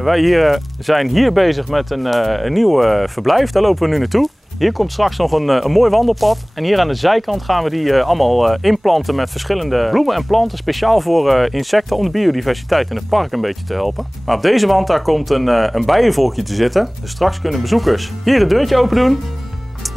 Wij hier, eh, zijn hier bezig met een, eh, een nieuw eh, verblijf. Daar lopen we nu naartoe. Hier komt straks nog een, een mooi wandelpad. En hier aan de zijkant gaan we die allemaal inplanten met verschillende bloemen en planten. Speciaal voor insecten om de biodiversiteit in het park een beetje te helpen. Maar op deze wand daar komt een, een bijenvolkje te zitten. Dus straks kunnen bezoekers hier het deurtje open doen.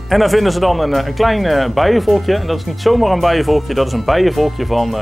En dan vinden ze dan een, een klein bijenvolkje. En dat is niet zomaar een bijenvolkje, dat is een bijenvolkje van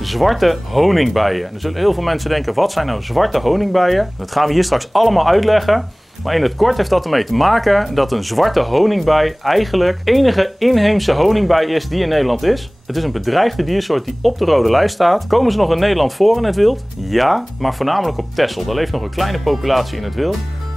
zwarte honingbijen. En er zullen heel veel mensen denken, wat zijn nou zwarte honingbijen? Dat gaan we hier straks allemaal uitleggen. Maar in het kort heeft dat ermee te maken dat een zwarte honingbij eigenlijk enige inheemse honingbij is die in Nederland is. Het is een bedreigde diersoort die op de rode lijst staat. Komen ze nog in Nederland voor in het wild? Ja, maar voornamelijk op Texel. Daar leeft nog een kleine populatie in het wild.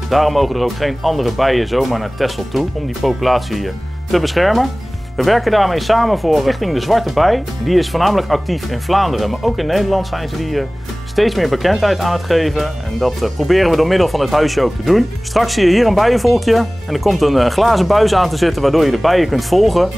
Daarom mogen er ook geen andere bijen zomaar naar Texel toe om die populatie eh, te beschermen. We werken daarmee samen voor Richting de Zwarte Bij. Die is voornamelijk actief in Vlaanderen, maar ook in Nederland zijn ze die eh, steeds meer bekendheid aan het geven. En dat eh, proberen we door middel van het huisje ook te doen. Straks zie je hier een bijenvolkje en er komt een eh, glazen buis aan te zitten waardoor je de bijen kunt volgen.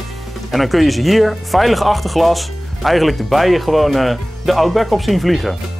En dan kun je ze hier veilig achter glas eigenlijk de bijen gewoon de outback op zien vliegen.